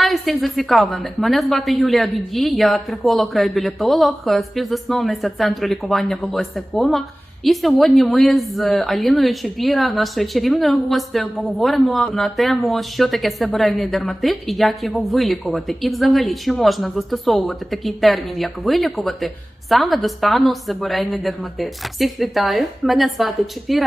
Вітаю всіх зацікавлених. Мене звати Юлія Дуді, я трихолог-реабілітолог, е, співзасновниця центру лікування волосся Кома. І сьогодні ми з Аліною Чупіра, нашою чарівною гостею, поговоримо на тему, що таке себорейний дерматит і як його вилікувати. І, взагалі, чи можна застосовувати такий термін, як вилікувати, саме до стану себорейний дерматит. Всіх вітаю! Мене звати Чупіра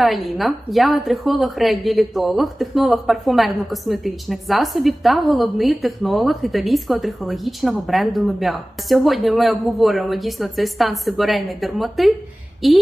Аліна. Я трихолог-реабілітолог, технолог парфумерно-косметичних засобів та головний технолог італійського трихологічного бренду Нобіа. Сьогодні ми обговоримо дійсно цей стан сиборейний дерматит і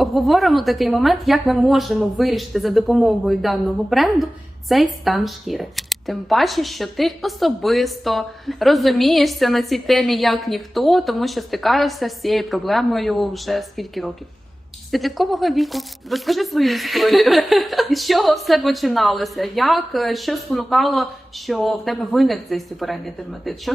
обговоримо такий момент, як ми можемо вирішити за допомогою даного бренду цей стан шкіри. Тим паче, що ти особисто розумієшся на цій темі як ніхто, тому що стикаєшся з цією проблемою вже скільки років. З підліткового віку Розкажи свою історію. З чого все починалося? Як е, що спонукало, що в тебе виник цей сепарейний дерматит? Що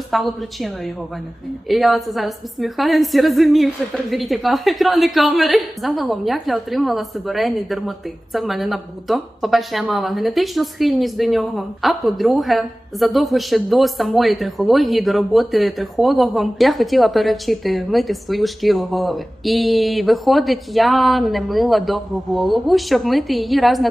стало причиною його виникнення? І я це зараз посміхаюся розумію, що переберіть яка екрани камери. Загалом, як я отримала сиборейний дерматит? Це в мене набуто. По-перше, я мала генетичну схильність до нього. А по-друге, задовго ще до самої трихології, до роботи трихологом, я хотіла перевчити мити свою шкіру голови. І виходить, я не мила довго голову, щоб мити її раз на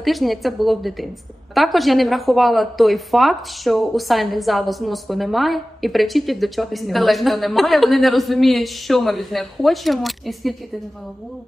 тиждень, як це було в дитинстві. Також я не врахувала той факт, що у сальних залоз мозку немає, і привчити їх до чогось не можна. Немає, вони не розуміють, що ми від них хочемо. І скільки ти не мала голову?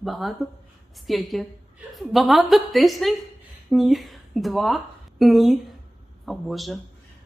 Багато? Скільки? Багато тиждень? Ні. Два? Ні. О Боже.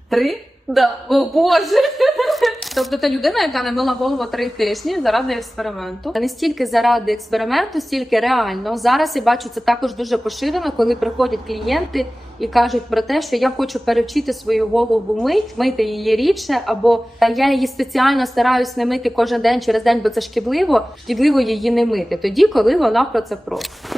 Три? Да. О Боже! Тобто ти людина, яка не мила голову три тижні заради експерименту. Не стільки заради експерименту, стільки реально. Зараз я бачу це також дуже поширено, коли приходять клієнти і кажуть про те, що я хочу перевчити свою голову мить, мити її рідше, або я її спеціально стараюсь не мити кожен день через день, бо це шкідливо. Шкідливо її не мити. Тоді, коли вона про це просить.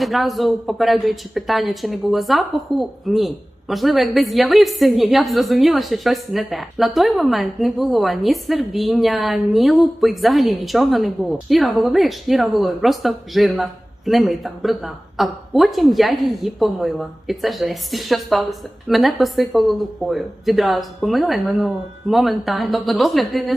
Відразу попереджуючи питання, чи не було запаху, ні. Можливо, якби з'явився він, я б зрозуміла, що щось не те. На той момент не було ні свербіння, ні лупи, взагалі нічого не було. Шкіра голови, як шкіра голови, просто жирна, немита, брудна. А потім я її помила, і це жесть. що сталося? Мене посипало лупою. Відразу помила і минуло моментально. Тобто догляд ти не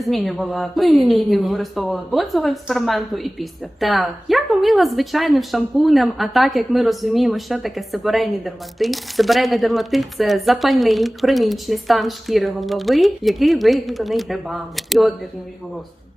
змінювала Ні, ні, ні, ні. використовувала до цього експерименту і після. Так, я помила звичайним шампунем, а так як ми розуміємо, що таке сиборейний дерматит. Сиборейний дерматит це запальний хронічний стан шкіри голови, який викликаний грибами. І от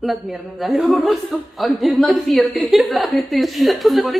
Надмірним да, його ростом. А надмірний тижні.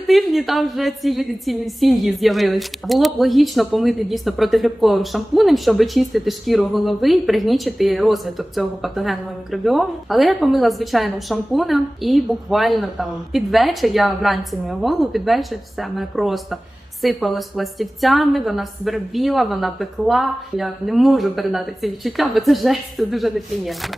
Тижні там вже цілі цілі сім'ї з'явилися. Було б логічно помити дійсно протигрибковим шампунем, щоб очистити шкіру голови і пригнічити розвиток цього патогенного мікробіому. Але я помила звичайним шампунем і буквально там під вечір я вранці мою голову, під вечір все мене просто. Сипалось пластівцями, вона свербіла, вона пекла. Я не можу передати ці відчуття, бо це жесть, це дуже неприємно.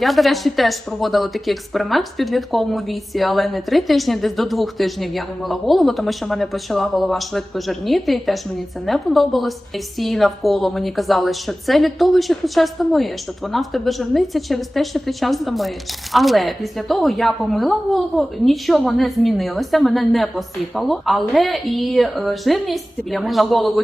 Я, до речі, теж проводила такий експеримент в підлітковому віці, але не три тижні, десь до двох тижнів я не мила голову, тому що в мене почала голова швидко жирніти, і теж мені це не подобалось. І всі навколо мені казали, що це від того, що ти часто миєш. От вона в тебе жирниться через те, що ти часто миєш. Але після того я помила голову, нічого не змінилося, мене не посипало. Але і е, жирність я мила голову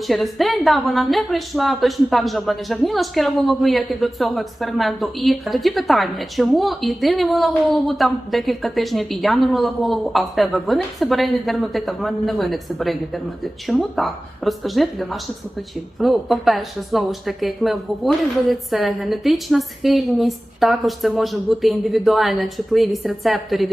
через день. Да, вона не прийшла. Точно так же в мене жирніла шкіра голови, як і до цього експерименту. І тоді питання, чому і ти не мила голову там декілька тижнів, і я не мила голову, а в тебе виник сибирейний дерматит, а в мене не виник сибирейний дерматит. Чому так? Розкажи для наших слухачів. Ну, по-перше, знову ж таки, як ми обговорювали, це генетична схильність. Також це може бути індивідуальна чутливість рецепторів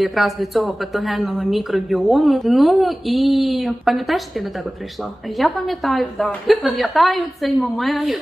якраз до цього патогенного мікробіому. Ну і пам'ятаєш, що я до тебе прийшла? Я пам'ятаю, да, я пам'ятаю цей момент.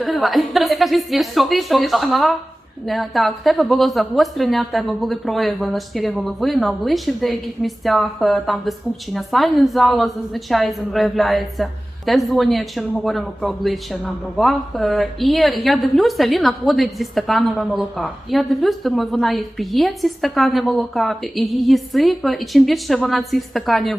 розкажи свій шок. Ти прийшла. Е, Так, в тебе було загострення, в тебе були прояви на шкірі голови, на обличчі в деяких місцях, е, там де скупчення сальних залоз зазвичай проявляється. Де зоні, якщо ми говоримо про обличчя на бровах. Е, І я дивлюся, Ліна ходить зі стаканами молока. Я дивлюсь, думаю, вона їх п'є, ці стакани молока, і її сипе. І чим більше вона цих стаканів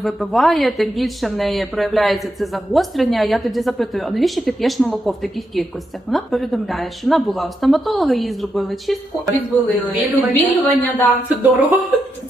випиває, тим більше в неї проявляється це загострення. Я тоді запитую: а навіщо ти п'єш молоко в таких кількостях? Вона повідомляє, що вона була у стоматолога, їй зробили чистку, Відбілювання. відбілювання, да, це дорого.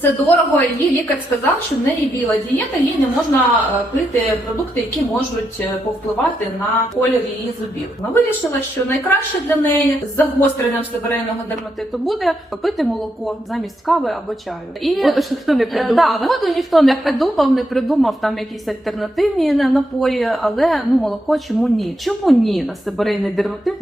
Це дорого. Її лікар сказав, що в неї біла дієта, їй не можна е, пити продукти, які можуть е, повпливати на колір її зубів. Вона вирішила, що найкраще для неї з загостренням сибирейного дерматиту буде пити молоко замість кави або чаю. І Воду ж ніхто не Е, придумав. Да, воду ніхто не придумав, не придумав там якісь альтернативні напої, але ну молоко чому ні? Чому ні на сибирейний дерматит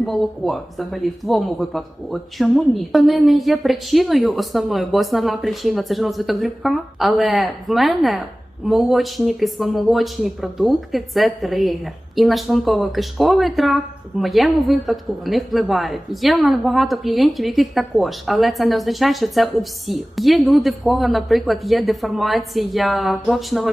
молоко взагалі в твоєму випадку? От чому ні? Вони не є причиною основною, бо основна причина це ж розвиток грибка. Але в мене молочні, кисломолочні продукти це тригер. І на шлунково-кишковий тракт в моєму випадку вони впливають. Є в мене багато клієнтів, яких також, але це не означає, що це у всіх. Є люди, в кого, наприклад, є деформація жовчного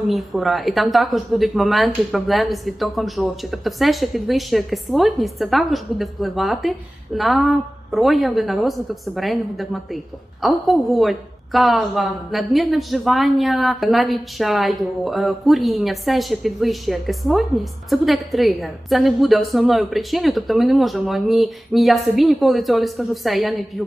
міхура, і там також будуть моменти проблеми з відтоком жовчі. Тобто, все, що підвищує кислотність, це також буде впливати на прояви на розвиток сибирейного дерматиту. Алкоголь. Кава, надмірне вживання навіть чаю, е, куріння, все, що підвищує кислотність, це буде як тригер. Це не буде основною причиною. Тобто, ми не можемо ні, ні я собі ніколи цього не скажу. Все, я не п'ю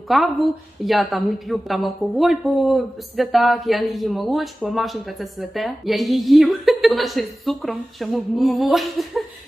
каву, я там не п'ю там алкоголь по святах, я не їм молочку, Машенька це святе. Я її їм. Ще з цукром, чому б ні? Вот.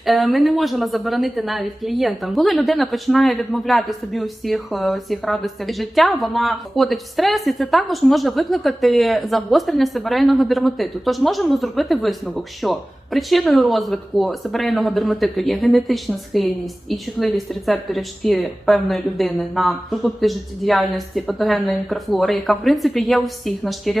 Е, Ми не можемо заборонити навіть клієнтам. Коли людина починає відмовляти собі усіх е, усіх радостей життя, вона входить в стрес, і це також може викликати загострення сибирейного дерматиту. Тож можемо зробити висновок, що причиною розвитку сибирейного дерматиту є генетична схильність і чутливість рецепторів шкіри певної людини на продукти життєдіяльності патогенної мікрофлори, яка в принципі є у всіх на шкірі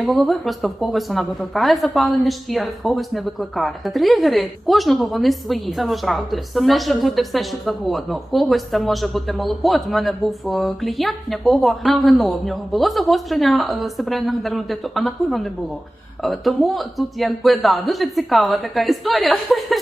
голови. Просто в когось вона викликає запалення шкіри, в когось не викликає. Тригери в кожного вони свої. Це може бути це може бути все, що завгодно. В когось це може бути молоко. От у мене був е, клієнт, в якого на вино в нього було загострення е, сибирейного дерматиту, а на пиво не було. Е, Тому тут якби да дуже цікава така історія.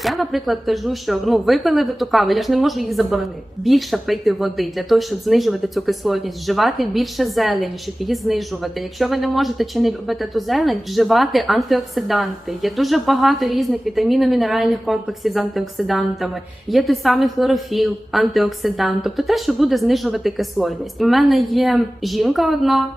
Я, наприклад, кажу, що ну випили ви ту каву, я ж не можу її заборонити. Більше пити води для того, щоб знижувати цю кислотність, вживати більше зелені, щоб її знижувати. Якщо ви не можете чи не любите ту зелень, вживати антиоксиданти. Є дуже багато різних вітаміно-мінеральних комплексів з антиоксидантами. Є той самий хлорофіл, антиоксидант, тобто те, що буде знижувати кислотність. У мене є жінка одна.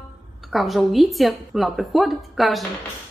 Така вже у віці, вона приходить, каже: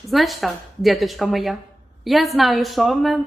Знаєш так, діточка моя, я знаю, що в мене.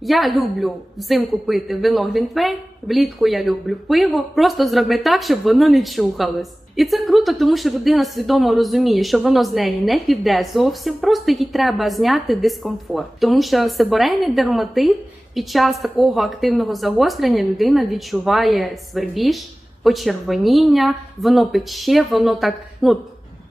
Я люблю взимку пити вино Глінтвейн, влітку я люблю пиво. Просто зроби так, щоб воно не чухалось. І це круто, тому що людина свідомо розуміє, що воно з неї не піде зовсім. Просто їй треба зняти дискомфорт, тому що сиборейний дерматит під час такого активного загострення людина відчуває свербіж, почервоніння, воно пече, воно так ну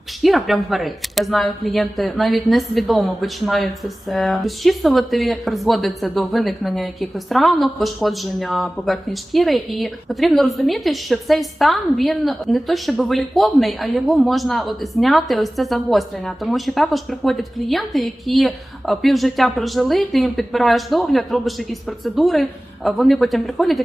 шкіра прям горить. Я знаю, клієнти навіть несвідомо починають це все розчісувати, призводить це до виникнення якихось ранок, пошкодження поверхні шкіри. І потрібно розуміти, що цей стан він не то щоб виліковний, а його можна от зняти ось це загострення. Тому що також приходять клієнти, які е, півжиття прожили, ти їм підбираєш догляд, робиш якісь процедури. Е, Вони потім приходять і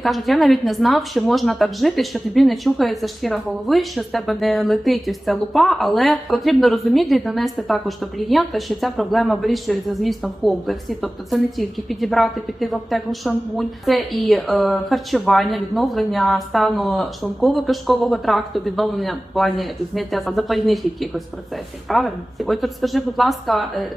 кажуть, я навіть не знав, що можна так жити, що тобі не чухається шкіра голови, що з тебе не летить ось ця лупа, але потрібно розуміти і донести також до клієнта, що ця проблема вирішується, звісно, в комплексі. Тобто це не тільки підібрати, піти в аптеку шампунь, це і е, харчування, відновлення стану шлунково-кишкового тракту, відновлення в плані зняття запальних якихось процесів. Правильно? Тут скажи, будь ласка, е,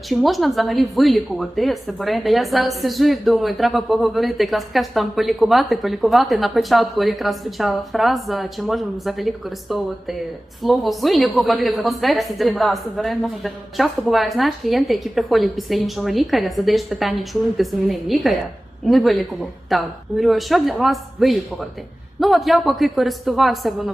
чи можна взагалі вилікувати сибирейний Я зараз сижу і думаю, треба поговорити, якраз кажеш там полікувати, полікувати. На початку якраз звучала фраза, чи можемо взагалі використовувати слово вилікувати в контексті да, сибирейного. Часто буває, знаєш, клієнти, які приходять після іншого лікаря, задаєш питання, чому ти змінив лікаря. Не вилікував. Так, говорю, а що для вас вилікувати? Ну от я поки користувався, воно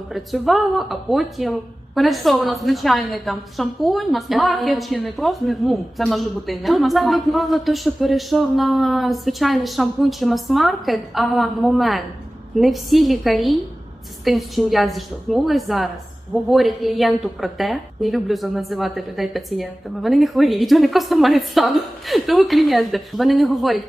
працювало, а потім Перейшов на звичайний там шампунь, масмаркет, чи не просто ну це може бути не Тут мас-маркет. мало то, що перейшов на звичайний шампунь чи мас-маркет, а момент. Не всі лікарі, з тим, з чим я зіштовхнулася зараз, говорять клієнту про те, не люблю називати людей пацієнтами. Вони не хворіють, вони просто мають стан. Тому клієнти. Вони не говорять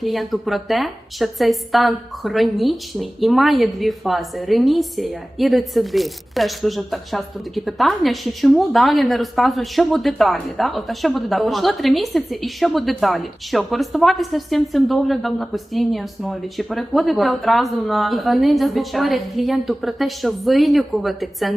клієнту про те, що цей стан хронічний і має дві фази: ремісія і рецидив. Теж дуже так часто такі питання, що чому далі не розказують, що буде далі. Да? От а що буде далі? Пройшло три місяці, і що буде далі? Що користуватися всім цим доглядом на постійній основі, чи переходити одразу на І вони не говорять клієнту про те, що вилікувати це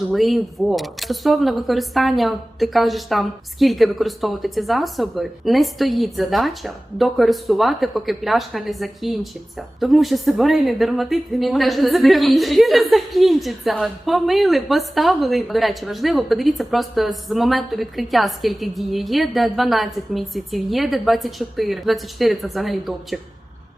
неможливо. Стосовно використання, ти кажеш там скільки використовувати ці засоби, не стоїть задача докористувати, поки пляшка не закінчиться. Тому що сибирейний дерматит він, Він може теж не закінчиться. Він не закінчиться. Помили, поставили. До речі, важливо, подивіться просто з моменту відкриття, скільки діє. Є де 12 місяців, є де 24. 24 це взагалі топчик.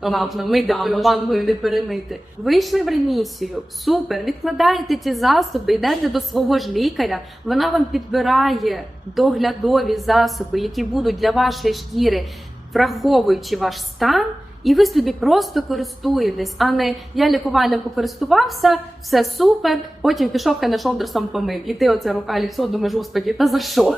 Ладно, ми Да, йдемо не перемити. Вийшли в ремісію, супер. Відкладаєте ті засоби, йдете до свого ж лікаря. Вона вам підбирає доглядові засоби, які будуть для вашої шкіри, враховуючи ваш стан. І ви собі просто користуєтесь, а не я лікувальним покористувався, все супер. Потім пішов кенешолдерсом помив. І ти оце рука ліцо, думаєш, господі, та за що?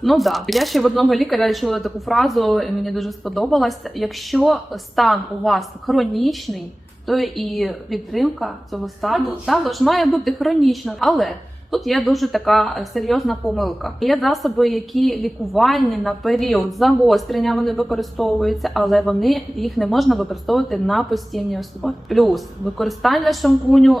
Ну да, я ще в одного лікаря чула таку фразу, і мені дуже сподобалась. Якщо стан у вас хронічний, то і підтримка цього стану також має бути хронічною. Але тут є дуже така е, серйозна помилка. Є засоби, які лікувальні на період загострення вони використовуються, але вони їх не можна використовувати на постійній основі. Плюс використання шампуню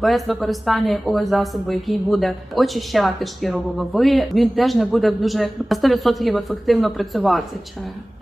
без використання якогось засобу, який буде очищати шкіру голови, він теж не буде дуже на 100% ефективно працювати.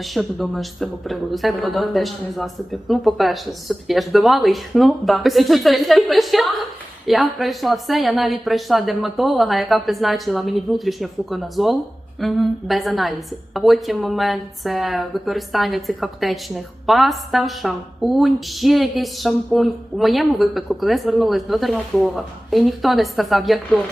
Що ти думаєш з цього приводу? З Це приводу аптечних засобів? Ну, по-перше, все-таки я ж вдавалий. Ну, Да. Я пройшла все. Я навіть пройшла дерматолога, яка призначила мені внутрішньо флуконазол Мгм. без аналізів. А потім момент це використання цих аптечних паста, шампунь, ще якийсь шампунь. У моєму випадку, коли я звернулася до дерматолога, і ніхто не сказав, як довго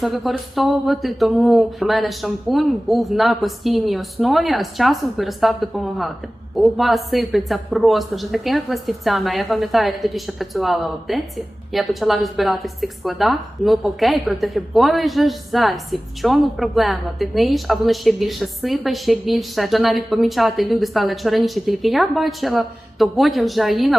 це використовувати. Тому в мене шампунь був на постійній основі, а з часом перестав допомагати. Луба сипеться просто вже такими пластівцями. А я пам'ятаю, я тоді ще працювала в аптеці. Я почала розбиратись в цих складах. Ну окей, протигрибковий же ж засіб. В чому проблема? Ти гниєш, а воно ще більше сипе, ще більше. Вже навіть помічати люди стали, що раніше тільки я бачила, то потім вже Аліна,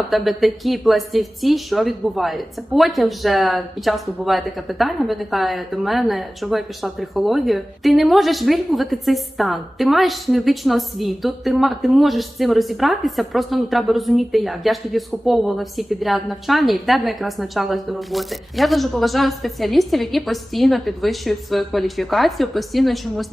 в тебе такі пластівці, що відбувається. Потім вже часто буває таке питання, виникає до мене, чого я пішла в трихологію. Ти не можеш вилікувати цей стан. Ти маєш медичну освіту, ти ти можеш з цим розібратися. Просто ну треба розуміти, як я ж тоді скуповувала всі підряд навчання, і в тебе якраз навчалась до роботи. Я дуже поважаю спеціалістів, які постійно підвищують свою кваліфікацію, постійно чомусь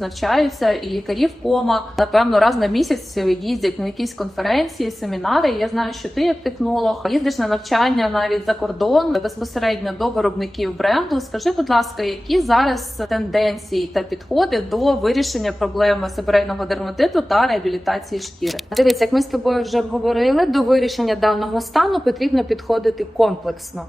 навчаються, і лікарів кома напевно раз на місяць їздять на якісь конференції, семінари. Я знаю, що ти як технолог їздиш на навчання навіть за кордон безпосередньо до виробників бренду. Скажи, будь ласка, які зараз тенденції та підходи до вирішення проблеми себерейного дерматиту та реабілітації шкіри? Дивись, як ми з тобою вже обговорили, до вирішення даного стану потрібно підходити комплексно.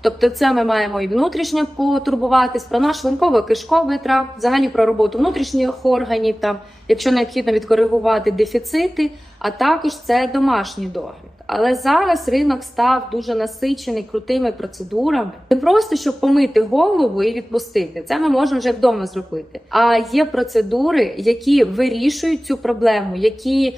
Тобто, це ми маємо і внутрішньо потурбуватись про наш шлунково-кишковий тракт, взагалі про роботу внутрішніх органів, там, якщо необхідно відкоригувати дефіцити, а також це домашній догляд. Але зараз ринок став дуже насичений крутими процедурами. Не просто щоб помити голову і відпустити. Це ми можемо вже вдома зробити. А є процедури, які вирішують цю проблему, які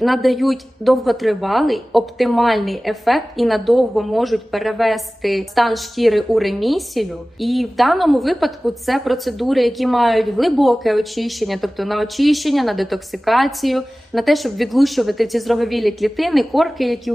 надають довготривалий оптимальний ефект і надовго можуть перевести стан шкіри у ремісію. І в даному випадку це процедури, які мають глибоке очищення, тобто на очищення, на детоксикацію, на те, щоб відлущувати ці зроговілі клітини, корки, які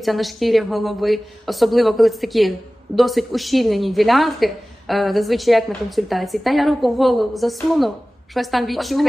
утворюються на шкірі голови, особливо коли це такі досить ущільнені ділянки, е, зазвичай як на консультації. Та я руку в голову засунув, щось там відчув.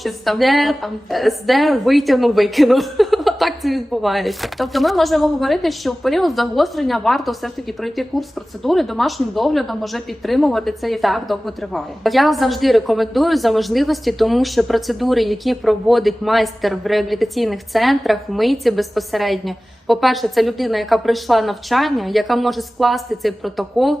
Щось там Де? там е, витягнув, викинув. Так це відбувається. Тобто ми можемо говорити, що в період загострення варто все ж таки пройти курс процедури домашнім доглядом, може підтримувати цей ефект довго триває. Я завжди рекомендую за можливості, тому що процедури, які проводить майстер в реабілітаційних центрах, мийці безпосередньо. По-перше, це людина, яка пройшла навчання, яка може скласти цей протокол,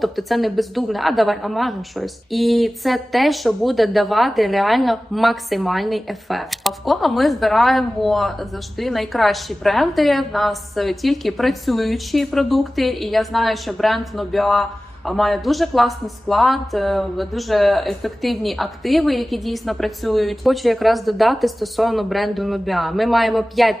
тобто це не бездумне, а давай намажемо щось. І це те, що буде давати реально максимальний ефект. В кого ми збираємо завжди найкращі бренди. В нас тільки працюючі продукти, і я знаю, що бренд Nobia має дуже класний склад, е, дуже ефективні активи, які дійсно працюють. Хочу якраз додати стосовно бренду Nobia. Ми маємо 5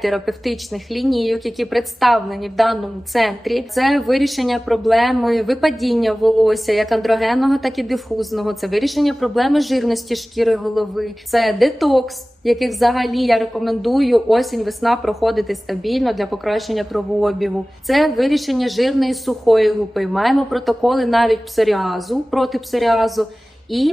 терапевтичних лінійок, які представлені в даному центрі. Це вирішення проблеми випадіння волосся, як андрогенного, так і дифузного. Це вирішення проблеми жирності шкіри голови, це детокс. Яких взагалі я рекомендую осінь-весна проходити стабільно для покращення кровообігу. Це вирішення жирної сухої лупи. Маємо протоколи навіть псоріазу проти псоріазу. І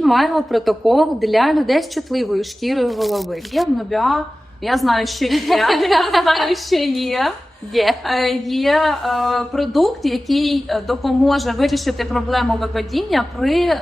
маємо протокол для людей з чутливою шкірою голови. Є в Нобіа, я знаю, що є. Я знаю, що є. Є. Е, Є е, продукт, який е, допоможе вирішити проблему випадіння при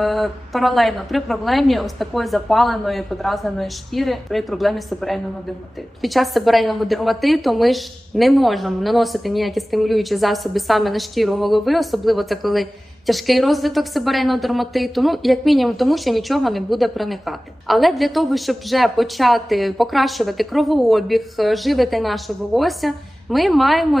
паралельно при проблемі ось такої запаленої подразненої шкіри при проблемі сепарейного дерматиту. Під час сибирейного дерматиту ми ж не можемо наносити ніякі стимулюючі засоби саме на шкіру голови, особливо це коли тяжкий розвиток сибирейного дерматиту. Ну як мінімум, тому що нічого не буде проникати. Але для того, щоб вже почати покращувати кровообіг, е, живити наше волосся. Ми маємо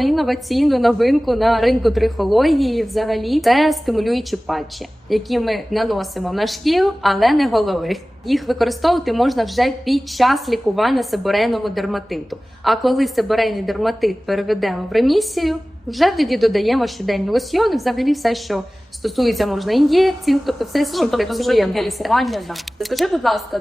інноваційну новинку на ринку трихології. Взагалі, це стимулюючі патчі, які ми наносимо на шкіру, але не голови. Їх використовувати можна вже під час лікування сибирейного дерматиту. А коли сибирейний дерматит переведемо в ремісію, вже тоді додаємо щоденні лосьйони, взагалі все, що стосується можна ін'єкцій, тобто все, що Ну, тобто лікування. Да. Скажи, будь ласка,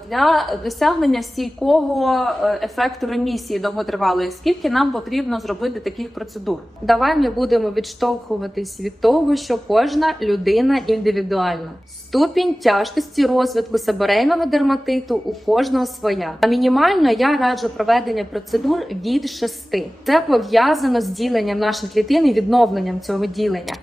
для досягнення стійкого е, ефекту ремісії довготривалої, скільки нам потрібно зробити таких процедур? Давай ми будемо відштовхуватись від того, що кожна людина індивідуальна. Ступінь тяжкості розвитку сибирейного дерматиту у кожного своя. А мінімально я раджу проведення процедур від шести. Це пов'язано з діленням наших клітин і відновленням цього ділення.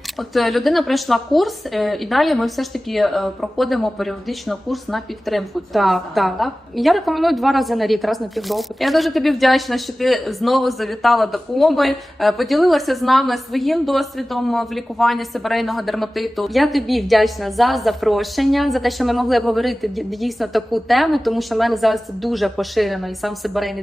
От е, людина пройшла курс, е, і далі ми все ж таки е, проходимо періодично курс на підтримку. цього Так, стану, так. Я рекомендую два рази на рік, раз на півроку. Я дуже тобі вдячна, що ти знову завітала до Коби, поділилася з нами своїм досвідом в лікуванні сибирейного дерматиту. Я тобі вдячна за запрошення, за те, що ми могли обговорити дійсно таку тему, тому що в мене зараз дуже поширено і сам сибирейний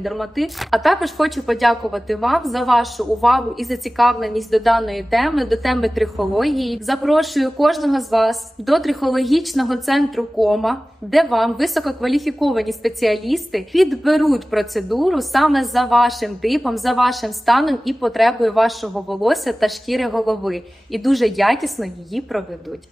дерматит. А також хочу подякувати вам за вашу увагу і зацікавленість до даної теми, до теми трихології. Запрошую кожного з вас до трихологічного центру Кома, де вам висококваліфіковані спеціалісти підберуть процедуру саме за вашим типом, за вашим станом і потребою вашого волосся та шкіри голови, і дуже якісно її проведуть.